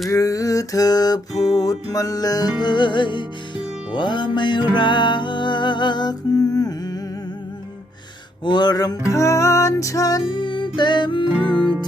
หรือเธอพูดมาเลย ว่าไม่รัก ว่ารำคาญฉันเต็ม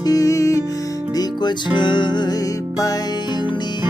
ที่ ดีกว่าเฉยไปอย่างนี้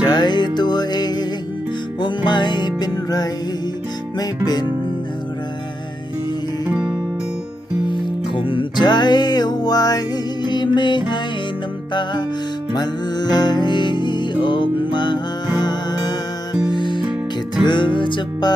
ใจตัวเองว่าไม่เป็นไร ไม่เป็นอะไรข่มใจเอาไว้ ไม่ให้น้ำตา มันไหลออกมา แค่เธอจะไป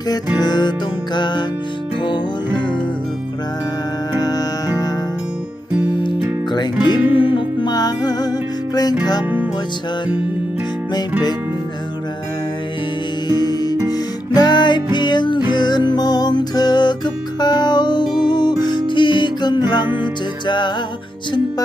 แค่เธอต้องการขอเลิกราแกล้งยิ้มออกมา แกล้งทำ ว่าฉันไม่เป็นอะไร ได้เพียงยืนมองเธอกับเขา ที่กำลังจะจากฉันไป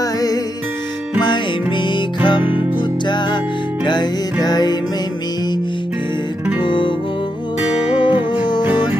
ไม่มีคำพูดจาใดๆไม่มีเหตุผล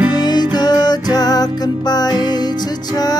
มีเธอจากกันไปช้า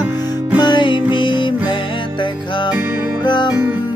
ๆไม่มีแม้แต่คำร่ำ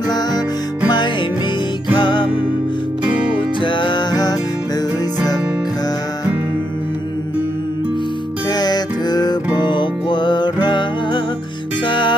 สั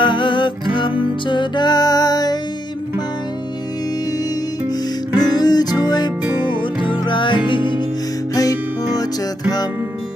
กคำจะได้ไหม หรือช่วยพูดอะไร ให้พอจะทำ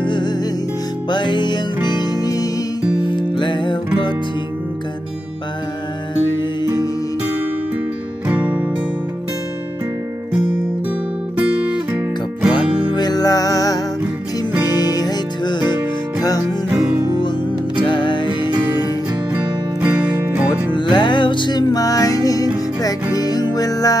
แต่เพียงเวลา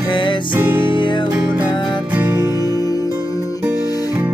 แค่เสี้ยวนาที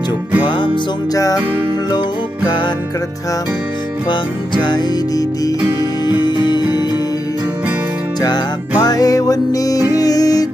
จบความทรงจำลบการกระทำฝังใจดีๆ จากไปวันนี้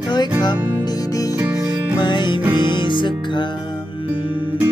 ถ้อยคำดีๆ ไม่มีสักคำ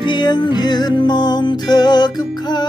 เพียงยืนมองเธอกับเขา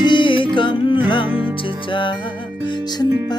ที่กำลังจะจากฉันไป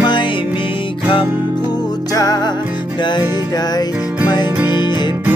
ไม่มีคำพูดจาใดๆ ไม่มีเหตุ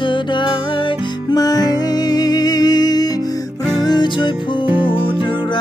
จะได้ไหม หรือช่วยพูดอะไร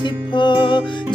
ที่พอ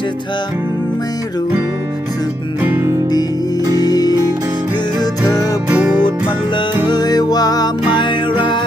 จะทำให้รู้สึกดี หรือเธอพูดมาเลยว่าไม่รั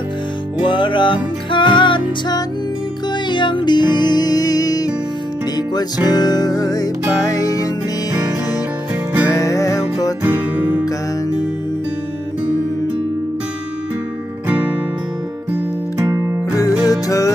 ก ว่ารำคาญฉันก็ยังดี ดีกว่าเฉยไปอย่างนี้ แล้วก็ทิ้งกัน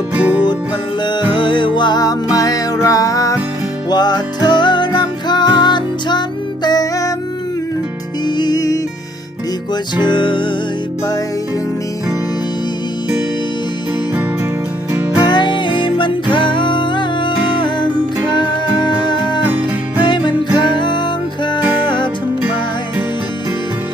อพูดมันเลยว่าไม่รัก ว่าเธอรำคาญฉันเต็มที่ดีกว่าเฉยไป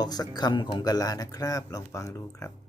บอกสักคำของกะลานะครับ ลองฟังดูครับ